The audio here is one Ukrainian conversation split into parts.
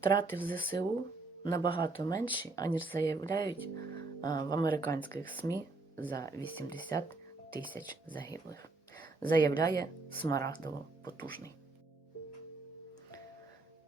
Втрати в ЗСУ набагато менші, аніж заявляють е, в американських СМІ за 80 тисяч загиблих. Заявляє Смарагдово потужний.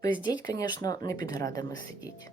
Пиздіть, звісно, не під градами сидіть.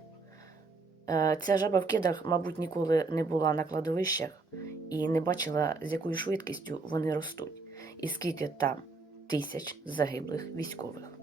Е, Ця жаба в кидах, мабуть, ніколи не була на кладовищах і не бачила, з якою швидкістю вони ростуть, і скільки там тисяч загиблих військових.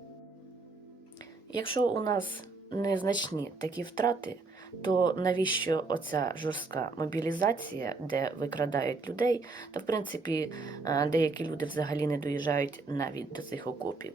Якщо у нас незначні такі втрати, то навіщо оця жорстка мобілізація, де викрадають людей, то в принципі е, деякі люди взагалі не доїжджають навіть до цих окопів.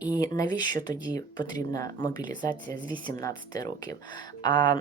І навіщо тоді потрібна мобілізація з 18 років? А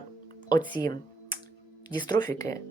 оці дістрофіки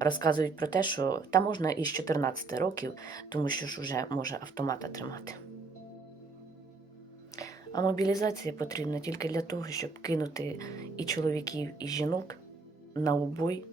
розказують про те, що та можна і з 14 років, тому що ж уже може автомата тримати. А мобілізація потрібна тільки для того, щоб кинути і чоловіків, і жінок на убой,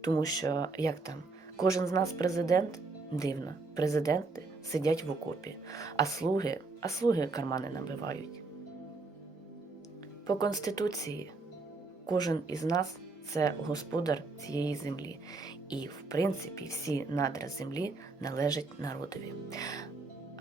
тому що як там, кожен з нас президент? Дивно, президенти сидять в окопі, а слуги, а слуги кармани набивають. По конституції кожен із нас це господар цієї землі, і в принципі всі надра землі належать народові.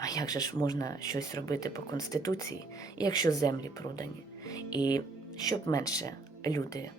А як же ж можна щось робити по конституції, якщо землі продані? І щоб менше люди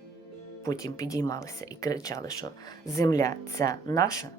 потім підіймалися і кричали, що земля ця наша,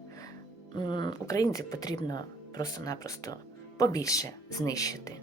українців потрібно просто-напросто побільше знищити.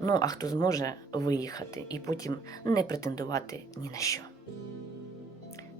Ну, а хто зможе виїхати і потім не претендувати ні на що.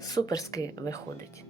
Суперськи виходить.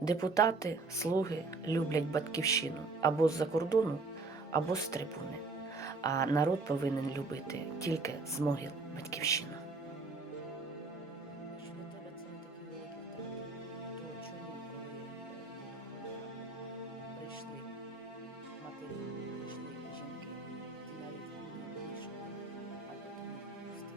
Депутати, слуги люблять батьківщину або з-за кордону, або з трибуни. А народ повинен любити тільки з могил батьківщину.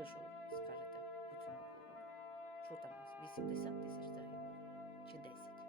Ви скажете по цьому поводу? Що там, 80 тисяч загиблих чи 10?